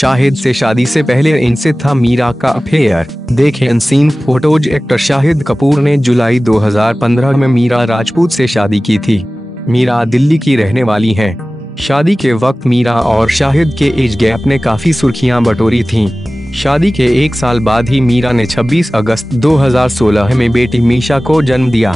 शाहिद से शादी से पहले इनसे था मीरा का अफेयर देखे unseen photos actor Shahid Kapoor ने जुलाई 2015 में मीरा राजपूत से शादी की थी मीरा दिल्ली की रहने वाली हैं। शादी के वक्त मीरा और शाहिद के एज गैप ने काफ़ी सुर्खियाँ बटोरी थीं। शादी के एक साल बाद ही मीरा ने 26 अगस्त 2016 में बेटी मीशा को जन्म दिया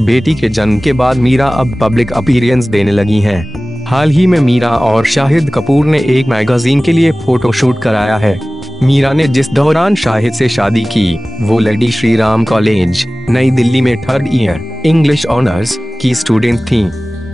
बेटी के जन्म के बाद मीरा अब पब्लिक अपीरियंस देने लगी हैं। हाल ही में मीरा और शाहिद कपूर ने एक मैगजीन के लिए फ़ोटो शूट कराया है। मीरा ने जिस दौरान शाहिद से शादी की, वो लेडी श्री राम कॉलेज, नई दिल्ली में थर्ड ईयर इंग्लिश ऑनर्स की स्टूडेंट थी।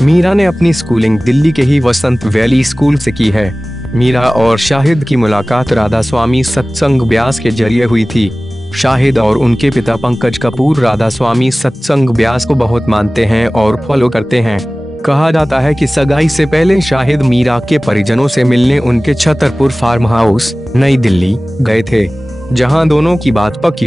मीरा ने अपनी स्कूलिंग दिल्ली के ही वसंत वैली स्कूल से की है। मीरा और शाहिद की मुलाकात राधा स्वामी सत्संग ब्यास के ज़रिए हुई थी। शाहिद और उनके पिता पंकज कपूर राधा स्वामी सत्संग ब्यास को बहुत मानते हैं और फॉलो करते हैं। कहा जाता है कि सगाई से पहले शाहिद मीरा के परिजनों से मिलने उनके छतरपुर फार्म हाउस, नई दिल्ली, गए थे, जहाँ दोनों की बात पक्की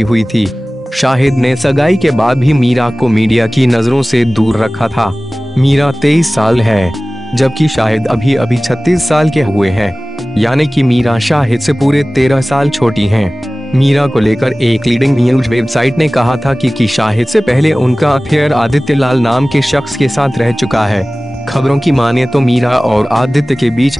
हुई थी शाहिद ने सगाई के बाद भी मीरा को मीडिया की नज़रों से दूर रखा था मीरा तेईस साल है, जबकि शाहिद अभी अभी छत्तीस साल के हुए हैं, यानी कि मीरा शाहिद से पूरे तेरह साल छोटी हैं। मीरा को लेकर एक लीडिंग न्यूज़ वेबसाइट ने कहा था कि, कि शाहिद से पहले उनका अफेयर आदित्य लाल नाम के शख्स के साथ रह चुका है। खबरों की माने तो मीरा और आदित्य के बीच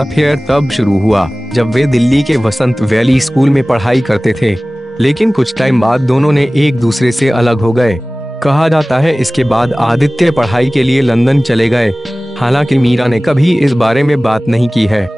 अफेयर तब शुरू हुआ जब वे दिल्ली के वसंत वैली स्कूल में पढ़ाई करते थे। लेकिन कुछ टाइम बाद दोनों ने एक दूसरे से अलग हो गए। कहा जाता है इसके बाद आदित्य पढ़ाई के लिए लंदन चले गए। हालाँकि मीरा ने कभी इस बारे में बात नहीं की है।